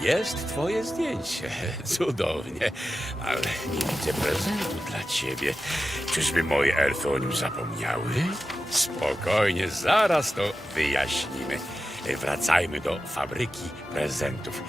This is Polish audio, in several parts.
jest twoje zdjęcie. Cudownie. Ale nie widzę prezentu dla ciebie. Czyżby moje elfy o nim zapomniały? Spokojnie, zaraz to wyjaśnimy. Wracajmy do fabryki prezentów.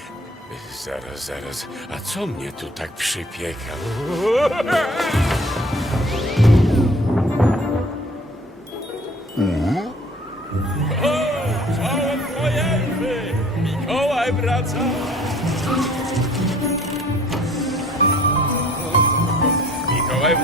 Zaraz, zaraz. A co mnie tu tak przypieka? Czołem moje elfy! Mikołaj wraca!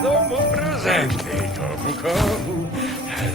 Domu prezenty. Komu, komu?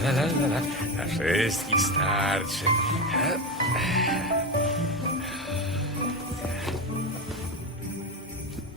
La, la, la, la. Na wszystkich starczy.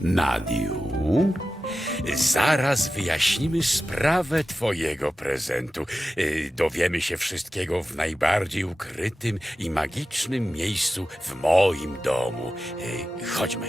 Nadiu? Zaraz wyjaśnimy sprawę twojego prezentu. Y, Dowiemy się wszystkiego w najbardziej ukrytym i magicznym miejscu w moim domu. Y, Chodźmy.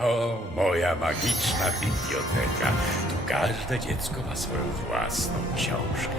O, moja magiczna biblioteka. Tu każde dziecko ma swoją własną książkę.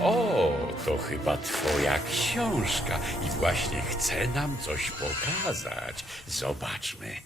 O, to chyba twoja książka i właśnie chce nam coś pokazać. Zobaczmy.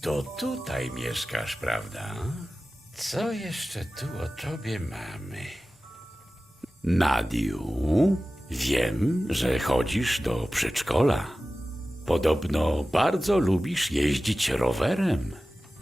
To tutaj mieszkasz, prawda? Co jeszcze tu o tobie mamy? Nadiu, wiem, że chodzisz do przedszkola. Podobno bardzo lubisz jeździć rowerem.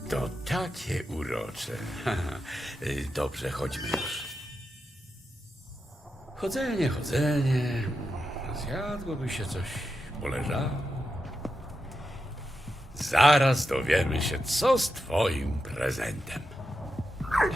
To takie urocze. Dobrze, chodźmy już. Chodzenie, chodzenie. Zjadłoby się coś, poleżało. Zaraz dowiemy się, co z twoim prezentem.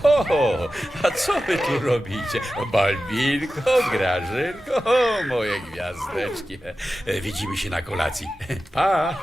O, a co wy tu robicie? Balbinko, Grażynko, o, moje gwiazdeczki. E, Widzimy się na kolacji. Pa!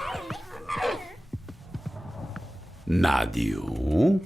Nadiu?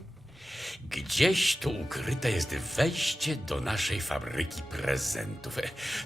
Gdzieś tu ukryte jest wejście do naszej fabryki prezentów.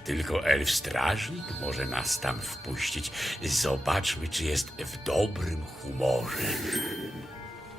Tylko elf strażnik może nas tam wpuścić. Zobaczmy, czy jest w dobrym humorze.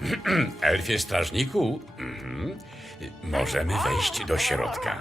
Elfie strażniku, mhm. możemy wejść do środka.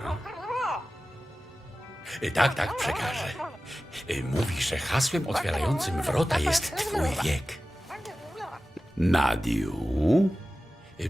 Tak, tak, przekażę. Mówi, że hasłem otwierającym wrota jest twój wiek. Nadiu,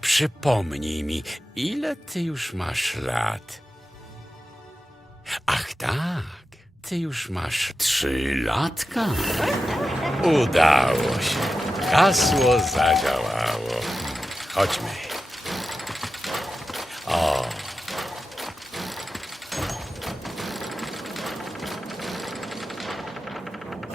przypomnij mi, ile ty już masz lat? Ach tak, ty już masz trzy latka. Udało się. Hasło zadziałało. Chodźmy.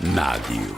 Nadiu?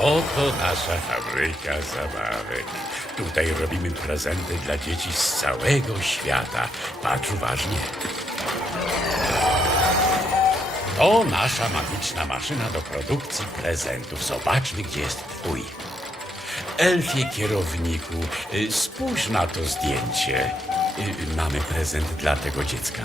Oto nasza fabryka zabawek. Tutaj robimy prezenty dla dzieci z całego świata. Patrz uważnie. To nasza magiczna maszyna do produkcji prezentów. Zobaczmy, gdzie jest twój. Elfie kierowniku, y, spójrz na to zdjęcie. Y, Mamy prezent dla tego dziecka?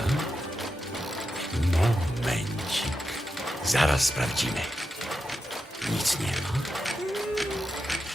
Momencik. Zaraz sprawdzimy. Nic nie ma.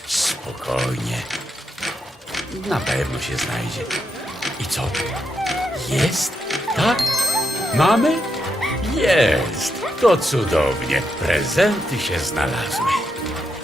Spokojnie. Na pewno się znajdzie. I co? Jest? Tak? Mamy? Jest. To cudownie. Prezenty się znalazły.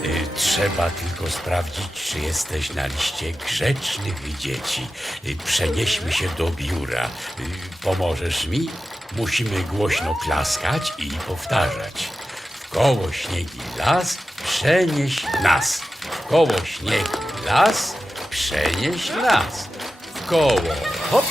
Y, Trzeba tylko sprawdzić, czy jesteś na liście grzecznych dzieci. Y, Przenieśmy się do biura. Y, Pomożesz mi? Musimy głośno klaskać i powtarzać. W koło śniegi las, przenieś nas. W koło śniegi las, przenieś nas. W koło hop.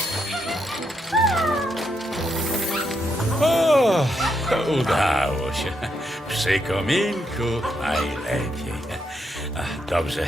Udało się. Przy kominku najlepiej. Dobrze,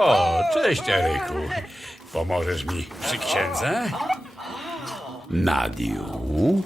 O, cześć Eryku. Pomożesz mi przy księdze? Nadiu?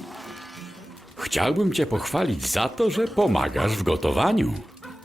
Chciałbym cię pochwalić za to, że pomagasz w gotowaniu.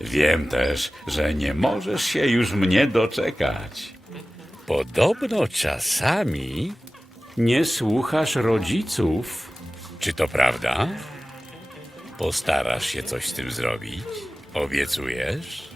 Wiem też, że nie możesz się już mnie doczekać. Podobno czasami nie słuchasz rodziców. Czy to prawda? Postarasz się coś z tym zrobić? Obiecujesz?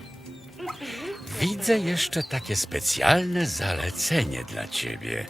Widzę jeszcze takie specjalne zalecenie dla ciebie.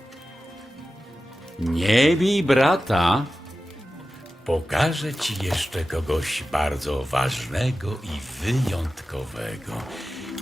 Nie bij brata. Pokażę ci jeszcze kogoś bardzo ważnego i wyjątkowego.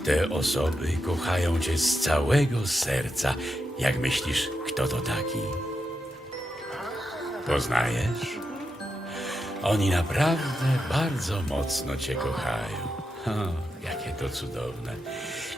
Te osoby kochają cię z całego serca. Jak myślisz, kto to taki? Poznajesz? Oni naprawdę bardzo mocno cię kochają. O, jakie to cudowne.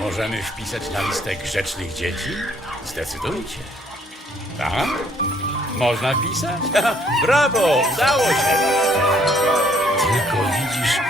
Możemy wpisać na listę grzecznych dzieci? Zdecydujcie. Tak? Można pisać? Brawo! Udało się! Tylko widzisz,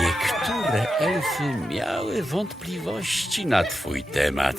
niektóre elfy miały wątpliwości na twój temat.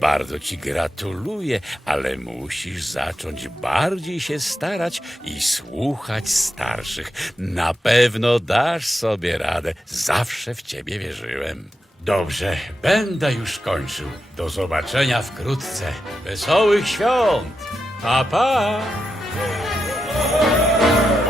Bardzo ci gratuluję, ale musisz zacząć bardziej się starać i słuchać starszych. Na pewno dasz sobie radę. Zawsze w ciebie wierzyłem. Dobrze, będę już kończył. Do zobaczenia wkrótce. Wesołych świąt! Pa, pa!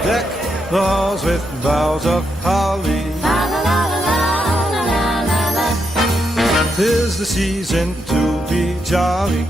Deck the halls with boughs of holly. Tis the season to be jolly.